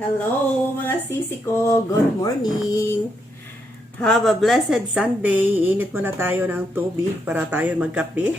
Hello mga sisi ko, good morning. Have a blessed Sunday. Init muna tayo ng tubig para tayo magkape.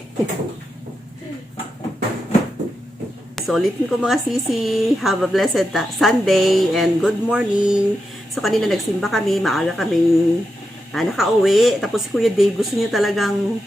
so, ulitin ko mga sisi, have a blessed Sunday and good morning. So, kanina nagsimba kami, maaga kaming ah, nakauwi. Tapos si Kuya Dave, gusto niya talagang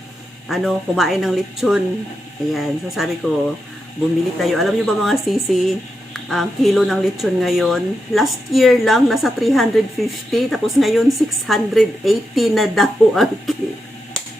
ano, kumain ng lechon. Ayan, so sabi ko, bumili tayo. Alam niyo ba mga sisi, ang kilo ng lechon ngayon. Last year lang, nasa 350. Tapos ngayon, 680 na daw ang kilo.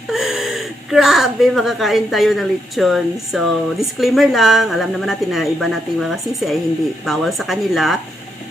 Grabe, makakain tayo ng lechon. So, disclaimer lang, alam naman natin na iba nating mga sisi ay hindi bawal sa kanila.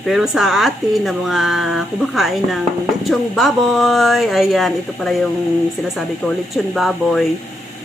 Pero sa atin na mga kumakain ng lechong baboy, ayan, ito pala yung sinasabi ko, lechon baboy.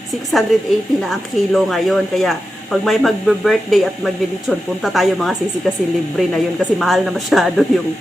680 na ang kilo ngayon. Kaya, pag may magbe-birthday at maglilitsyon, punta tayo mga sisi kasi libre na yun kasi mahal na masyado yung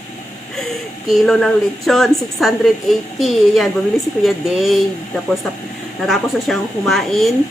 kilo ng lechon, 680. Yan, bumili si Kuya Dave. Tapos, tap, natapos na siyang kumain.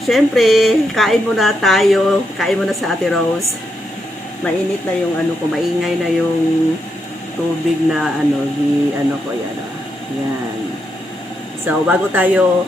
Siyempre, kain muna tayo. Kain muna sa Ate Rose. Mainit na yung ano ko, maingay na yung tubig na ano, di ano ko, yan. ah. Yan. So, bago tayo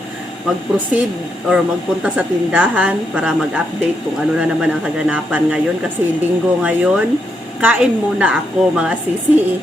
mag-proceed or magpunta sa tindahan para mag-update kung ano na naman ang kaganapan ngayon kasi linggo ngayon, kain muna ako mga sisi.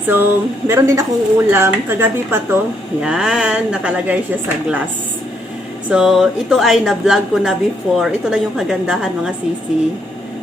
So, meron din akong ulam. Kagabi pa to. Yan, nakalagay siya sa glass. So, ito ay na-vlog ko na before. Ito lang yung kagandahan mga sisi.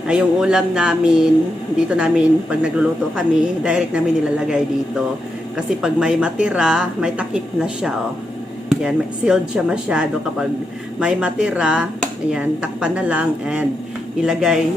Ay, yung ulam namin, dito namin, pag nagluluto kami, direct namin nilalagay dito. Kasi pag may matira, may takip na siya, oh. Yan, may sealed siya masyado kapag may matira, ayan, takpan na lang and ilagay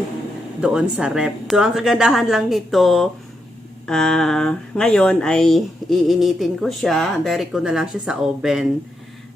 doon sa rep. So, ang kagandahan lang nito, ah, ngayon ay iinitin ko siya, direct ko na lang siya sa oven.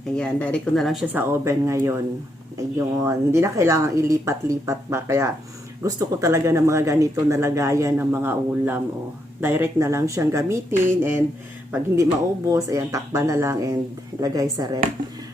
Ayan, direct ko na lang siya sa oven ngayon. Ayun, hindi na kailangan ilipat-lipat pa, kaya gusto ko talaga ng mga ganito na lagayan ng mga ulam. Oh. Direct na lang siyang gamitin and pag hindi maubos, ayan, takpan na lang and ilagay sa rep.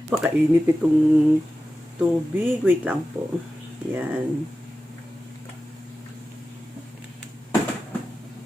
Pakainit itong tubig. Wait lang po. Ayan.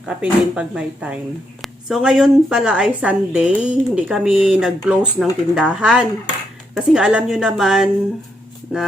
Kape din pag may time. So, ngayon pala ay Sunday. Hindi kami nag-close ng tindahan. Kasi nga alam nyo naman na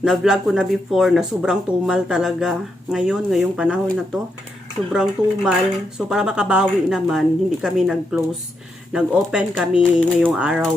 na-vlog ko na before na sobrang tumal talaga. Ngayon, ngayong panahon na to, sobrang tumal. So, para makabawi naman, hindi kami nag-close. Nag-open kami ngayong araw.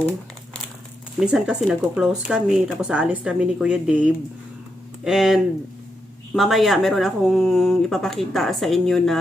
Minsan kasi nagko-close kami, tapos aalis kami ni Kuya Dave. And, mamaya, meron akong ipapakita sa inyo na,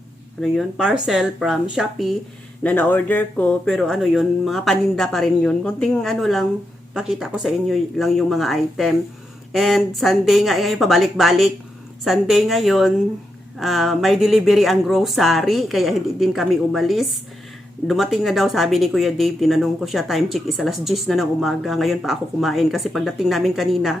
ano yun, parcel from Shopee na na-order ko. Pero ano yun, mga paninda pa rin yun. Kunting ano lang, pakita ko sa inyo lang yung mga item. And Sunday nga, ngayon pabalik-balik. Sunday ngayon, ah, may delivery ang grocery, kaya hindi din kami umalis. Dumating na daw, sabi ni Kuya Dave, tinanong ko siya, time check is alas 10 na ng umaga. Ngayon pa ako kumain kasi pagdating namin kanina,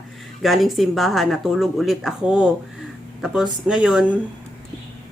galing simbahan, natulog ulit ako. Tapos ngayon,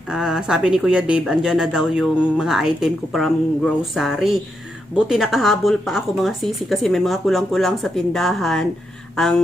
ah, sabi ni Kuya Dave, andyan na daw yung mga item ko from grocery. Buti nakahabol pa ako mga sisi kasi may mga kulang-kulang sa tindahan. Ang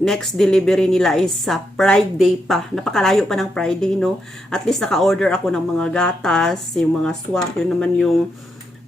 next delivery nila is sa Friday pa. Napakalayo pa ng Friday, no? At least naka-order ako ng mga gatas, yung mga swak, yun naman yung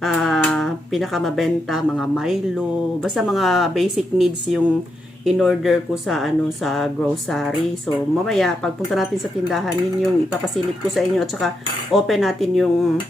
ah, pinakamabenta, mga Milo, basta mga basic needs yung in-order ko sa ano sa grocery. So mamaya pagpunta natin sa tindahan, yun yung ipapasilip ko sa inyo at saka open natin yung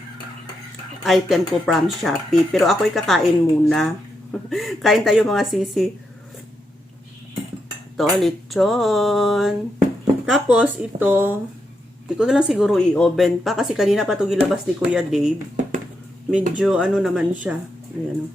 item ko from Shopee. Pero ako'y kakain muna. Kain tayo mga sisi. Ito, lechon. Tapos, ito, hindi ko na lang siguro i-oven pa kasi kanina pa ito gilabas ni Kuya Dave. Medyo, ano naman siya. Ayan, oh.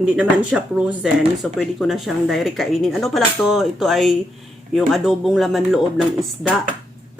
Hindi naman siya frozen, so pwede ko na siyang direct kainin. Ano pala to? Ito ay yung adobong laman loob ng isda.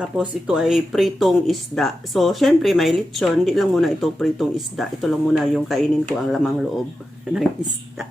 Tapos ito ay pritong isda. So, syempre may lechon. Hindi lang muna ito pritong isda. Ito lang muna yung kainin ko ang lamang loob ng isda.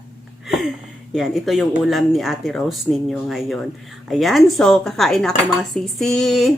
Yan, ito yung ulam ni Ate Rose ninyo ngayon. Ayan, so kakain na ako mga sisi.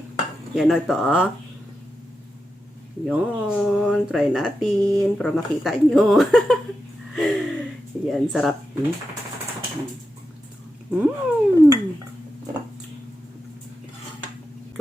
Yan o, ito oh. Yun, try natin para makita nyo. Yan, sarap. Mm. Mm.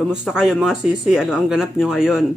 Kumusta kayo mga sisi? Ano ang ganap nyo ngayon?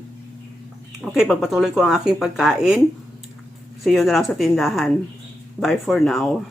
Okay, pagpatuloy ko ang aking pagkain. See you na lang sa tindahan. Bye for now.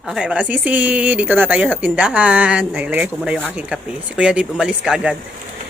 Okay, mga sisi, dito na tayo sa tindahan. Nilagay ko muna yung aking kape. Si Kuya Dave umalis ka agad.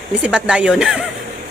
Nisibat na yun.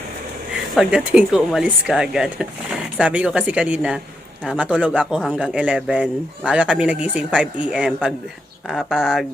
Pagdating ko, umalis ka agad. Sabi ko kasi kanina, ah, matulog ako hanggang 11. Maaga kami nagising 5 a.m. Pag, ah, pag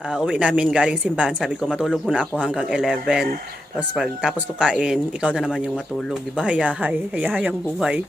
ah, uwi namin galing simbahan, sabi ko matulog muna ako hanggang 11. Tapos pag tapos ko kain, ikaw na naman yung matulog. Di ba? Hayahay. Hayahay ang buhay.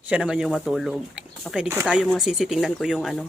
Siya naman yung matulog. Okay, dito tayo mga sisi. Tingnan ko yung ano,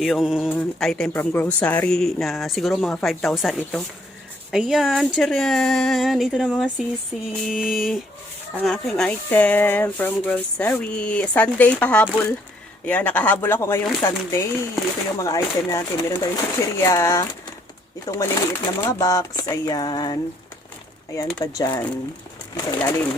yung item from grocery na siguro mga 5,000 ito. Ayan, tcharan! Ito na mga sisi. Ang aking item from grocery. Sunday pahabol. Ayan, nakahabol ako ngayong Sunday. Ito yung mga item natin. Meron tayong chichirya. Itong maliliit na mga box. Ayan. Ayan pa dyan. Sa ilalim.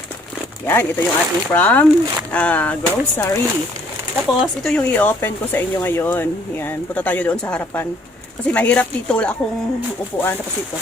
Yan, ito yung ating from ah, grocery. Tapos, ito yung i-open ko sa inyo ngayon. Yan, punta tayo doon sa harapan. Kasi mahirap dito, wala akong upuan. Tapos ito.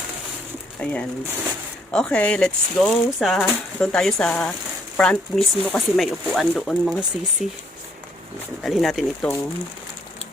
Ayan. Okay, let's go sa, doon tayo sa front mismo kasi may upuan doon mga sisi. Dalhin natin itong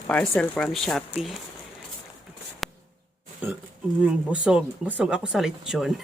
parcel from Shopee. Mm, busog. Busog ako sa lechon.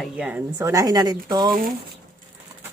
Ayan. So, unahin natin itong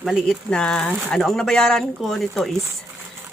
maliit na, ano, ang nabayaran ko nito is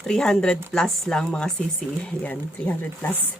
300 plus lang mga sisi. Ayan, 300 plus.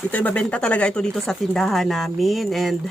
Ito, ibabenta talaga ito dito sa tindahan namin and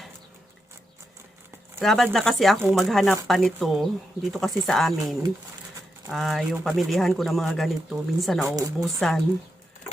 Rabad na kasi akong maghanap pa nito dito kasi sa amin. Ah, yung pamilihan ko ng mga ganito, minsan nauubusan.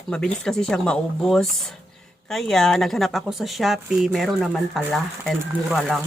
Mabilis kasi siyang maubos. Kaya naghanap ako sa Shopee, meron naman pala and mura lang.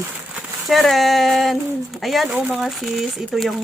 Cheren! Ayan oh mga sis, ito yung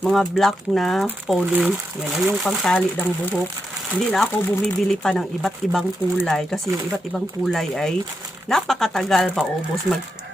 mga black na pony. Yan oh, yung pangtali ng buhok. Hindi na ako bumibili pa ng iba't ibang kulay kasi yung iba't ibang kulay ay napakatagal paubos.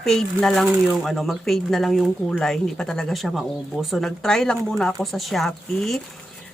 Mag-fade na lang yung ano, mag-fade na lang yung kulay, hindi pa talaga siya maubos. So nag-try lang muna ako sa Shopee.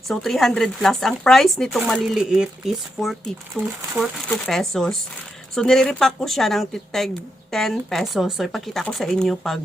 So 300 plus. Ang price nitong maliliit is 42 42 pesos. So nire-repack ko siya ng titeg 10 pesos. So ipakita ko sa inyo pag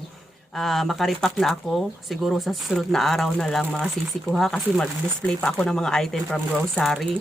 ah, makaripak na ako. Siguro sa susunod na araw na lang mga sisi ko ha. Kasi mag-display pa ako ng mga item from grocery.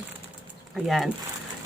Ayan.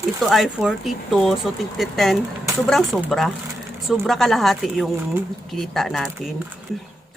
Ito ay 42. So, 10. Sobrang sobra. Sobra kalahati yung kita natin.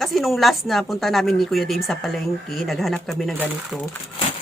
Kasi nung last na punta namin ni Kuya Dave sa palengke, naghanap kami ng ganito.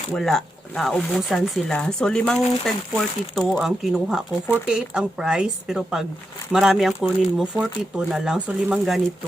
Wala. Naubusan sila. So, limang tag 42 ang kinuha ko. 48 ang price. Pero pag marami ang kunin mo, 42 na lang. So, limang ganito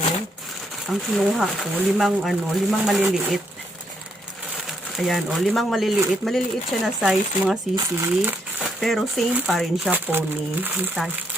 ang kinuha ko. Limang ano, limang maliliit. Ayan, o, limang maliliit. Maliliit siya na size, mga sisi. Pero same pa rin siya, pony. Hintay.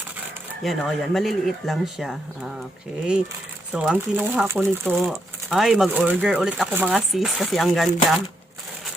Yan, o, yan. Maliliit lang siya. Ah, Okay. So, ang kinuha ko nito, ay, mag-order ulit ako mga sis kasi ang ganda.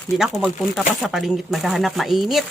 Hindi na ako magpunta pa sa palingit maghahanap mainit.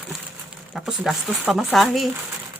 Tapos gastos pa masahe.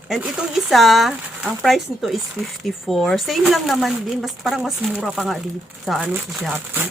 And itong isa, ang price nito is 54. Same lang naman din, mas parang mas mura pa nga dito sa ano sa Shopee.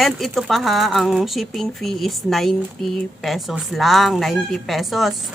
And ito pa ha, ang shipping fee is 90 pesos lang, 90 pesos.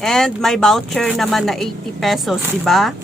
And may voucher naman na 80 pesos, 'di ba?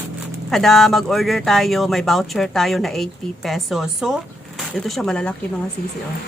Kada mag-order tayo, may voucher tayo na 80 pesos. So, ito siya malalaki mga sisi. Oh.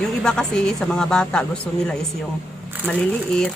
Yung iba kasi sa mga bata, gusto nila is yung maliliit.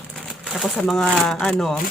Tapos sa mga ano,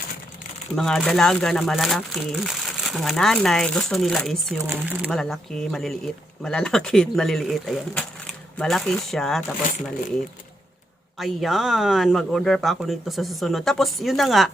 mga dalaga na malalaki, mga nanay, gusto nila is yung malalaki, maliliit. Malalaki, maliliit. Ayan. Malaki siya, tapos maliit. Ayan, mag-order pa ako nito sa susunod. Tapos, yun na nga,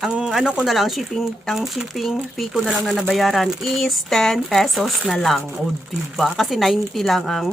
ang ano ko na lang, shipping, ang shipping fee ko na lang na nabayaran is 10 pesos na lang. O, diba? Kasi 90 lang ang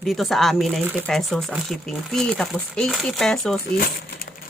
dito sa amin, 90 pesos ang shipping fee. Tapos, 80 pesos is,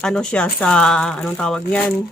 ano siya sa, anong tawag niyan?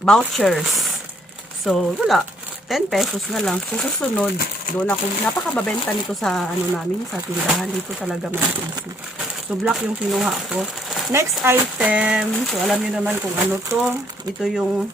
Vouchers. So, wala. 10 pesos na lang. Kung susunod, doon ako, napakababenta nito sa, ano namin, sa tindahan. Dito talaga mga easy. So, black yung kinuha ko. Next item. So, alam niyo naman kung ano to. Ito yung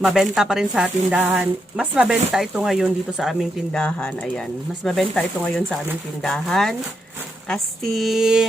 mabenta pa rin sa tindahan. Mas mabenta ito ngayon dito sa aming tindahan. Ayan. Mas mabenta ito ngayon sa aming tindahan. Kasi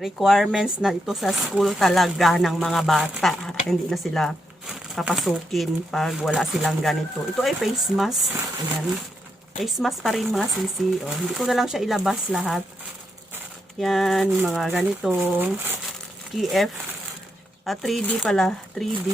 requirements na ito sa school talaga ng mga bata. Hindi na sila papasukin pag wala silang ganito. Ito ay face mask. Ayan. Face mask pa rin mga sisi. Oh, hindi ko na lang siya ilabas lahat. Yan, mga ganito. KF. Ah, 3D pala. 3D.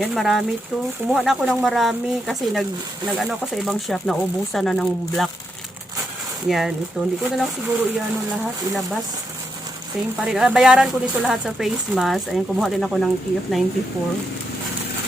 Yan, marami to. Kumuha na ako ng marami kasi nag, nag ako sa ibang shop na ubusan na ng black. Yan, ito. Hindi ko na lang siguro iano lahat, ilabas. Same pa rin. Ah, bayaran ko dito lahat sa face mask. Ayun, kumuha din ako ng KF94.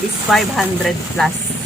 Is 500 plus.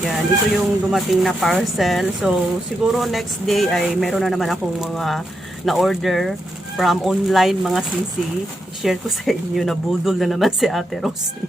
Yan, ito yung dumating na parcel. So, siguro next day ay meron na naman akong mga na-order from online mga sisi. Share ko sa inyo na budol na naman si Ate Rose.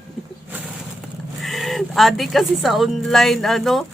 Adik kasi sa online, ano,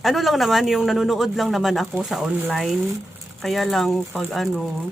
ano lang naman, yung nanonood lang naman ako sa online. Kaya lang, pag ano,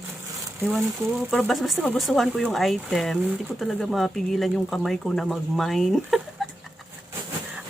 ewan ko, pero basta, basta magustuhan ko yung item, hindi ko talaga mapigilan yung kamay ko na mag-mine.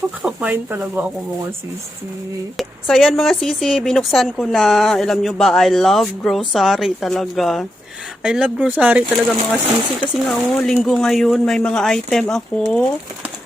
Makamain talaga ako mga sisi. So, ayan mga sisi, binuksan ko na. Alam nyo ba, I love grocery talaga. I love grocery talaga mga sisi. Kasi nga, oh, linggo ngayon, may mga item ako.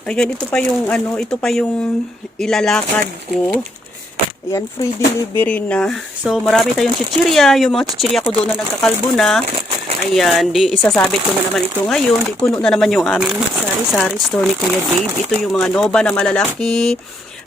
Ayan, ito pa yung, ano, ito pa yung ilalakad ko. Ayan, free delivery na. So, marami tayong chichirya. Yung mga chichirya ko doon na nagkakalbo na. Ayan, di isasabit ko na naman ito ngayon. Di puno na naman yung aming sari-sari store ni Kuya Dave. Ito yung mga Nova na malalaki,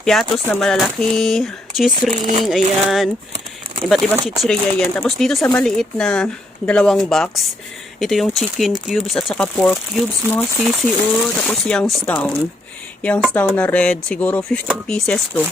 piatos na malalaki, cheese ring, ayan. Iba't ibang chichirya yan. Tapos dito sa maliit na dalawang box, ito yung chicken cubes at saka pork cubes, mga sisi, oh. Tapos Youngstown. Youngstown na red, siguro 15 pieces to.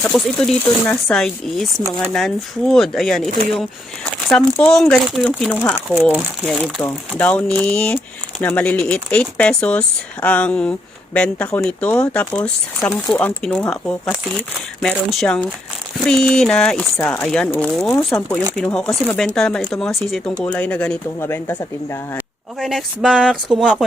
Tapos ito dito na side is mga non-food. Ayan, ito yung sampung ganito yung kinuha ko. Yan ito. Downy na maliliit. 8 pesos ang benta ko nito. Tapos 10 ang kinuha ko kasi meron siyang free na isa. Ayan oh, 10 yung kinuha ko kasi mabenta naman ito mga sisi itong kulay na ganito. Mabenta sa tindahan. Okay, next box. Kumuha ko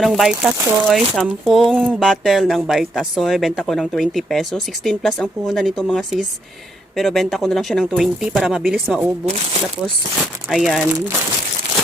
ng Vitasoy. 10 bottle ng Vitasoy. Benta ko ng 20 pesos. 16 plus ang puhunan nito mga sis. Pero benta ko na lang siya ng 20 para mabilis maubos. Tapos, ayan.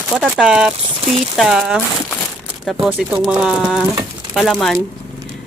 Potatops, pita. Tapos, itong mga palaman.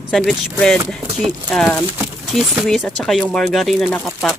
Sandwich bread, chi um, cheese whiz, at saka yung margarine na nakapak.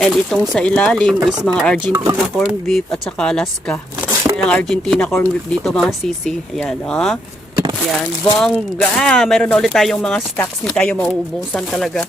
And itong sa ilalim is mga Argentina corned beef at saka Alaska. Mayroong Argentina corned beef dito mga sisi. Ayan, oh. Ayan, bongga. Meron na ulit tayong mga stocks. Hindi tayo mauubusan talaga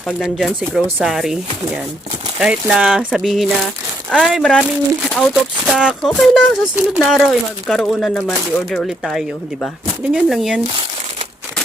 pag nandyan si grocery. Ayan. Kahit na sabihin na, ay, maraming out of stock. Okay lang, sa sunod na araw, eh, magkaroon na naman. Di-order ulit tayo, di ba? Ganyan lang yan.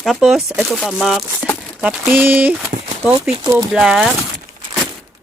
Tapos, ito pa, Max. Kapi, Coffee Co Black,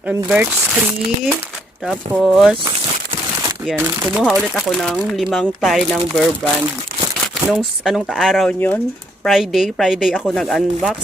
and birch tree. Tapos, yan, kumuha ulit ako ng limang tie ng Burr Brand. Nung, anong araw nyon? Friday. Friday ako nag-unbox.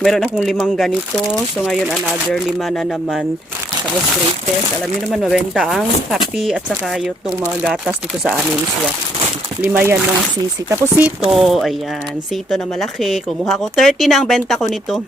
Meron akong limang ganito. So, ngayon another lima na naman. Tapos greatest. Alam niyo naman, mabenta ang kapi at saka yung mga gatas dito sa amin. Swak. Lima yan mga sisi. Tapos sito, ayan, sito na malaki. Kumuha ko. 30 na ang benta ko nito.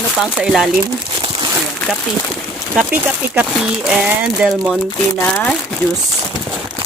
Ano pa ang sa ilalim? Ayan, kapi. Kapi, kapi, kapi, and Del Monte na juice.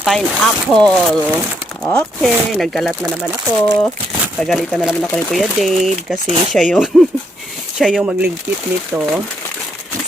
Pineapple. Okay, nagkalat na naman ako. Pagalitan na naman ako ni Kuya Dave kasi siya yung siya yung magligpit nito.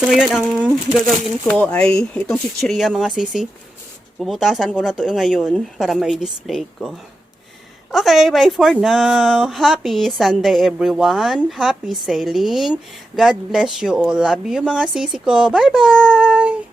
So ngayon ang gagawin ko ay itong chichirya mga sisi. Bubutasan ko na to ngayon para mai-display ko. Okay, bye for now. Happy Sunday everyone. Happy sailing. God bless you all. Love you mga sisi ko. Bye-bye!